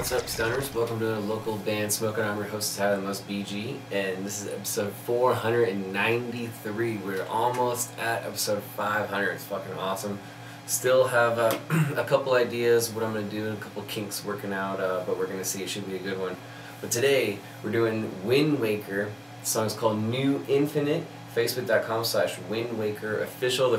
What's up, stoners? Welcome to the local band Smokeout I'm your host, Tyler the Most BG, and this is episode 493. We're almost at episode 500. It's fucking awesome. Still have uh, a couple ideas what I'm gonna do, a couple kinks working out, uh, but we're gonna see. It should be a good one. But today we're doing Wind Waker. The song is called New Infinite. Facebook.com slash Wind Waker official. They're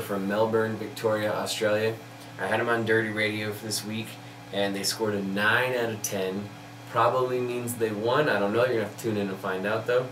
from Melbourne, Victoria, Australia. I had them on Dirty Radio for this week and they scored a 9 out of 10. Probably means they won. I don't know. You're going to have to tune in and find out, though.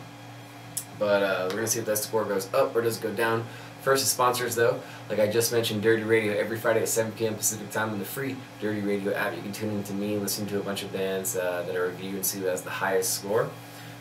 But uh, we're going to see if that score goes up or does it go down. First, the sponsors, though. Like I just mentioned, Dirty Radio every Friday at 7 p.m. Pacific time on the free Dirty Radio app. You can tune in to me, listen to a bunch of bands uh, that I review, and see who has the highest score.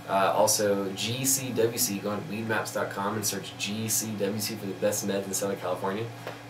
Uh, also, GCWC. Go on weedmaps.com and search GCWC for the best meds in Southern California.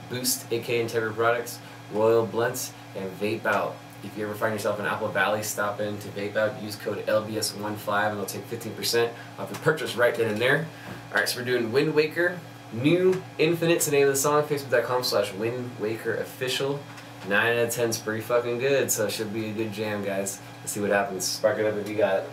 Boost, AK Integra Products, Royal Blunts, and Vape Out. If you ever find yourself in Apple Valley, stop in to Vape Out. Use code LBS15 and they'll take 15% off your purchase right then and there. Alright, so we're doing Wind Waker. New Infinite's the name of the song. Facebook.com slash Wind Waker Official. 9 out of 10 is pretty fucking good, so it should be a good jam, guys. Let's see what happens. Spark it up if you got it.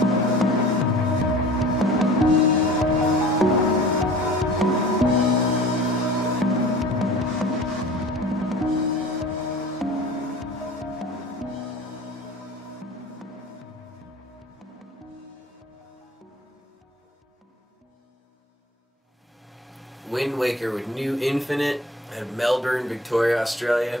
Wind Waker with New Infinite. at Melbourne, Victoria, Australia.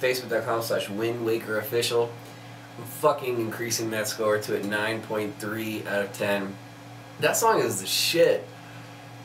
Facebook.com slash Wind Waker Official. I'm fucking increasing that score to a 9.3 out of 10. That song is the shit.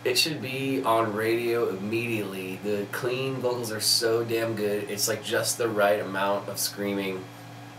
It should be on radio immediately. The clean vocals are so damn good. It's like just the right amount of screaming,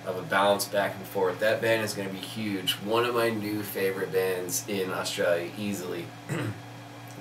of a balance back and forth. That band is going to be huge. One of my new favorite bands in Australia, easily.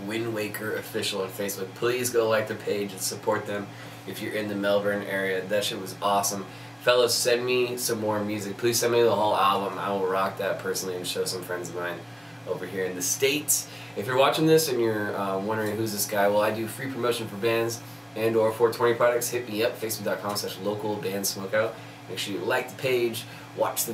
Wind Waker official on Facebook. Please go like their page and support them if you're in the Melbourne area. That shit was awesome. Fellas, send me some more music. Please send me the whole album. I will rock that personally and show some friends of mine over here in the States. If you're watching this and you're uh, wondering who's this guy, well, I do free promotion for bands and or 420 products. Hit me up, facebook.com slash local band smokeout. Make sure you like the page, watch the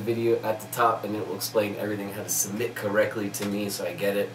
video at the top, and it will explain everything, how to submit correctly to me so I get it.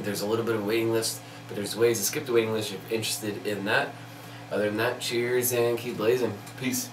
There's a little bit of waiting list, but there's ways to skip the waiting list if you're interested in that. Other than that, cheers and keep blazing. Peace.